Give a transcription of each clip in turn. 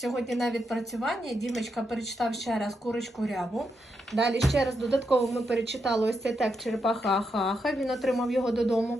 Сьогодні на відпрацюванні Дімочка перечитав ще раз курочку рябу. Далі ще раз додатково ми перечитали ось цей текст черепаха Ахаха. Він отримав його додому.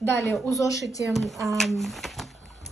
Далі у зошиті а,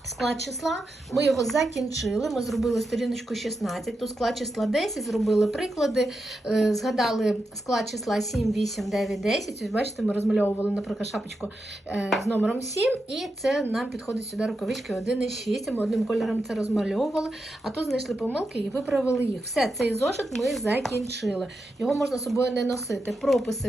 склад числа. Ми його закінчили. Ми зробили сторіночку 16. Тут склад числа 10, зробили приклади, е, згадали склад числа 7, 8, 9, 10. Ось бачите, ми розмальовували, наприклад, шапочку е, з номером 7, і це нам підходить сюди рукавички 1 і 6. Ми одним кольором це розмальовували, а тут знайшли помилки і виправили їх. Все, цей зошит ми закінчили. Його можна з собою не носити. Прописи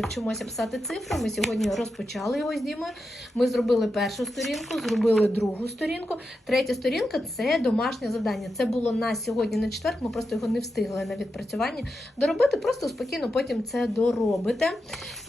вчимося писати цифри. Ми сьогодні розпочали його з Дімою. Ми зробили першу сторінку, зробили другу сторінку. Третя сторінка це домашнє завдання. Це було на сьогодні на четвер. Ми просто його не встигли на відпрацювання доробити. Просто спокійно потім це доробите.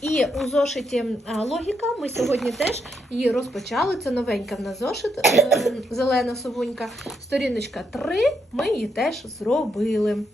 І у зошиті логіка ми сьогодні теж її розпочали. Це новенька в нас зошит, е, зелена совунька. Сторіночка 3, ми її теж зробили.